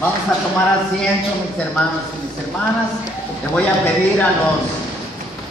asiento, mis hermanos y mis hermanas. Le voy a pedir a los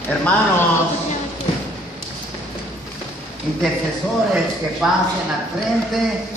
hermanos intercesores que pasen al frente.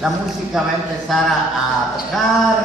La música va a empezar a, a tocar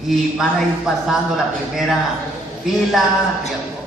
y van a ir pasando la primera fila,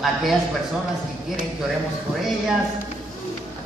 aquellas personas que quieren que oremos por ellas.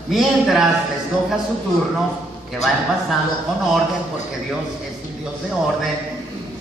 Mientras les toca su turno, que pasando con orden, porque Dios es un Dios de orden,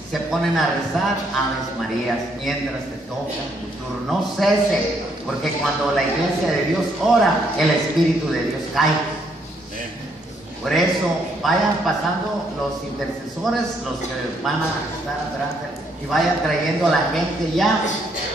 se ponen a rezar Aves Marías mientras te toca tu turno. No cese, porque cuando la iglesia de Dios ora, el Espíritu de Dios cae. Por eso vayan pasando los intercesores, los que van a estar atrás, y vayan trayendo a la gente ya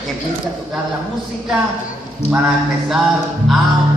que empiece a tocar la música para empezar a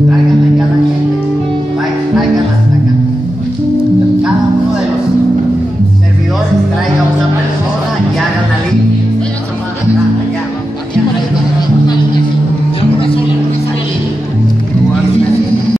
Vai ganhar, vai ganhar. Vai, vai ganhar.